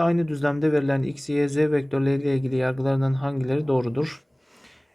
Aynı düzlemde verilen x, y, z vektörleriyle ilgili yargılarından hangileri doğrudur?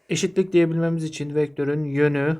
Eşitlik diyebilmemiz için vektörün yönü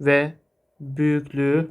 ve büyüklüğü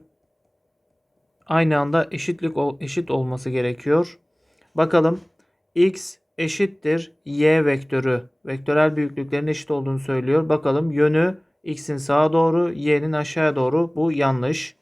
aynı anda eşitlik eşit olması gerekiyor. Bakalım x eşittir y vektörü. Vektörel büyüklüklerin eşit olduğunu söylüyor. Bakalım yönü x'in sağa doğru, y'nin aşağıya doğru. Bu yanlış.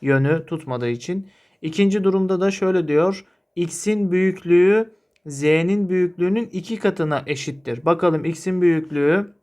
Yönü tutmadığı için. İkinci durumda da şöyle diyor. X'in büyüklüğü z'nin büyüklüğünün iki katına eşittir. Bakalım x'in büyüklüğü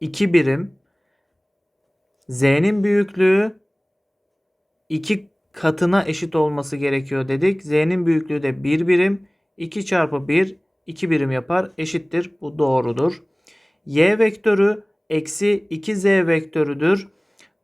2 birim. Z'nin büyüklüğü 2 katına eşit olması gerekiyor dedik. Z'nin büyüklüğü de 1 birim. 2 çarpı 1 2 birim yapar. Eşittir. Bu doğrudur. Y vektörü eksi 2Z vektörüdür.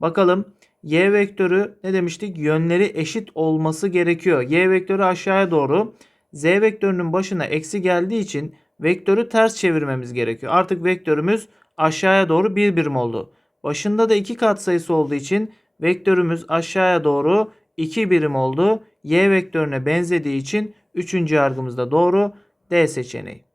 Bakalım Y vektörü ne demiştik? Yönleri eşit olması gerekiyor. Y vektörü aşağıya doğru. Z vektörünün başına eksi geldiği için vektörü ters çevirmemiz gerekiyor. Artık vektörümüz aşağıya doğru bir birim oldu. Başında da iki katsayısı olduğu için vektörümüz aşağıya doğru 2 birim oldu. Y vektörüne benzediği için üçüncü yargımız da doğru. D seçeneği.